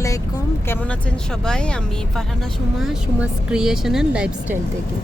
আলাইকুম। কেমন আছেন সবাই? আমি Farhana Suma, Suma's creation and lifestyle থেকে।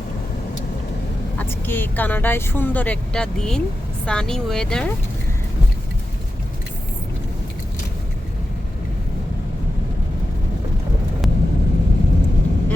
আজকে কানাডায় সুন্দর একটা দিন সানি ওয়েদার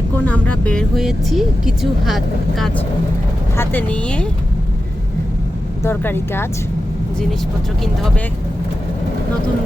এখন আমরা বের হয়েছি কিছু হাত কাজ, হাতে নিয়ে দরকারি কাজ, জিনিসপত্র কিনতে হবে, নতুন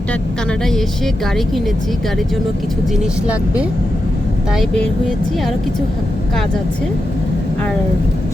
একটা কানাডায় এসে গাড়ি কিনেছি, গাড়ির জন্য কিছু জিনিস লাগবে, তাই বের হয়েছি আরও কিছু কাজ আছে। আর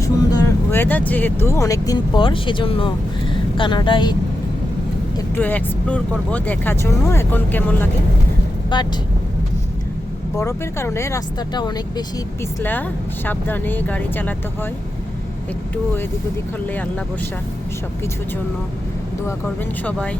সুন্দর ওয়েদার যেহেতু অনেক দিন পর, সেজন্য কানাডায় একটু এক্সপ্লোর করব দেখার জন্য, এখন কেমন লাগে? বাট বরফের কারণে রাস্তাটা অনেক বেশি পিছলা, সাবধানে গাড়ি চালাতে হয়। একটু এদিক ওদিক হলে আল্লাহ বর্ষা সব কিছুর জন্য দোয়া করবেন সবাই।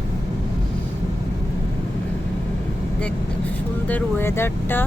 দেখতে সুন্দর ওয়েদারটা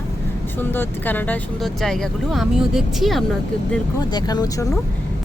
সুন্দর কানাডার সুন্দর জায়গাগুলো। আমিও দেখছি, আপনাদেরকেও দেখানোর জন্য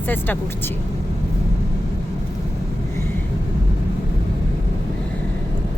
চেষ্টা করছি।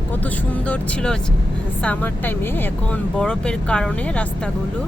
কত সুন্দর ছিল সামার টাইমে এখন বরফের কারণে রাস্তাগুলো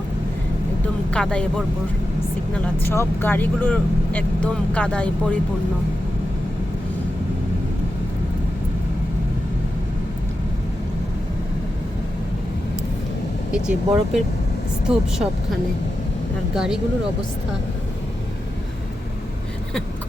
একদম কাদায় ভরপুর। সিগন্যাল আছে। সব গাড়িগুলো একদম কাদায় পরিপূর্ণ। এই যে বরফের স্তূপ সবখানে। আর গাড়িগুলোর অবস্থা।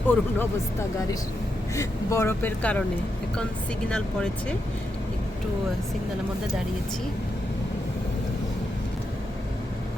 করুণ অবস্থা গাড়ির বরফের কারণে। এখন সিগন্যাল পড়েছে। একটু সিগনালের মধ্যে দাঁড়িয়েছি।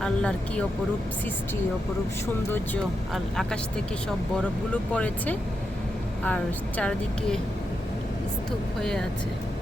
আল্লাহর কি অপরূপ সৃষ্টি, অপরূপ সৌন্দর্য। আর আকাশ থেকে সব বরফগুলো পড়েছে। আর চারদিকে স্তূপ হয়ে আছে।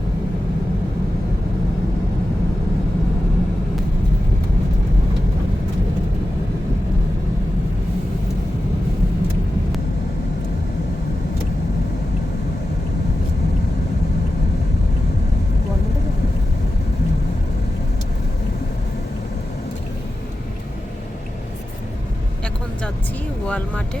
যাচ্ছি ওয়ালমার্টে।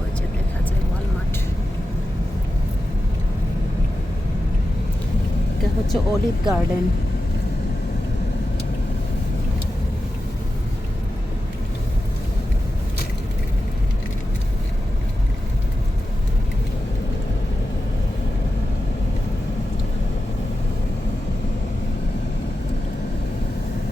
ওই যে দেখা যায় ওয়ালমার্ট। এটা হচ্ছে অলিভ গার্ডেন।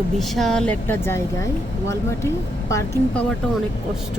তো বিশাল একটা জায়গায় ওয়ালমার্টে পার্কিং পাওয়াটা অনেক কষ্ট।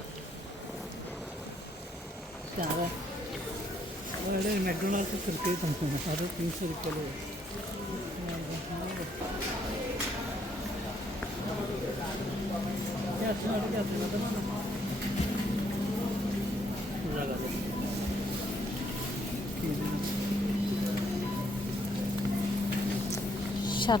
সাত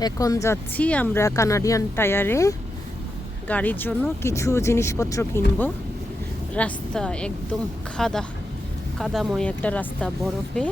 এখন যাচ্ছি আমরা কানাডিয়ান টায়ারে। গাড়ির জন্য কিছু জিনিসপত্র কিনবো। রাস্তা একদম খাদা কাদাময় একটা রাস্তা বরফে।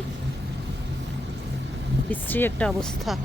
বিশ্রী একটা অবস্থা।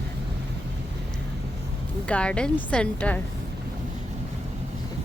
গার্ডেন সেন্টার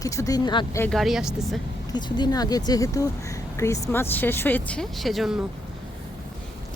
কিছুদিন আগে গাড়ি আসতেছে। কিছুদিন আগে যেহেতু ক্রিসমাস শেষ হয়েছে, সেজন্য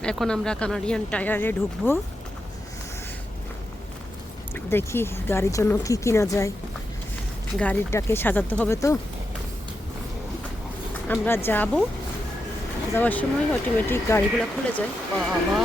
এখন আমরা কানাডিয়ান টায়ারে ঢুকবো। দেখি গাড়ির জন্য কি কিনা যায়। গাড়িটাকে সাজাতে হবে তো। আমরা যাব। যাওয়ার সময় অটোমেটিক গাড়িগুলো খুলে যায়। বাবা!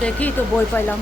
দেখি তো বই পাইলাম।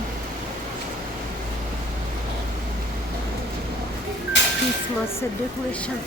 Christmas decoration.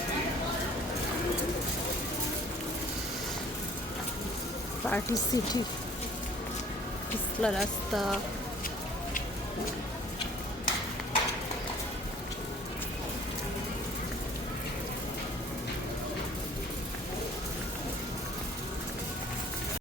Party City. Isla Rasta. Uh,